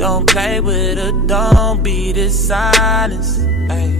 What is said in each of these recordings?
Don't play with her, don't be dishonest. Ay.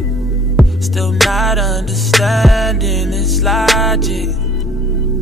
Still not understanding this logic.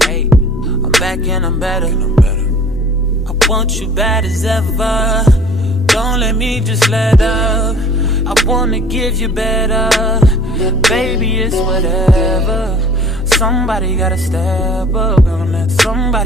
Ay. I'm back and I'm better. I want you bad as ever. Don't let me just let up. I wanna give you better. Baby, it's whatever. Somebody gotta step up and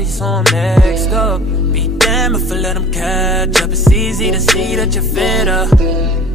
so next up. Be damn if I let them catch up. It's easy to see that you're fitter.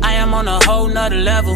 I am on a whole nother level.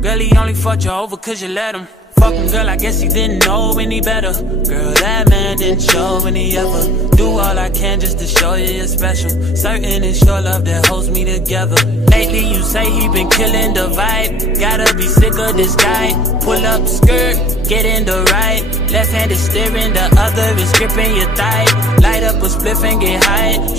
Girl, he only fucked you over cause you let him. Fuck him, girl, I guess he didn't know any better. Girl, that man didn't show any ever. Do all I can just to show you you're special. Certain it's your love that holds me together. Lately, you say he been killing the vibe. Gotta be sick of this guy. Pull up skirt, get in the right. Left hand is steering, the other is gripping your thigh. Light up a spliff and get high.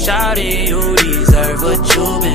Shawty, you deserve what you've been.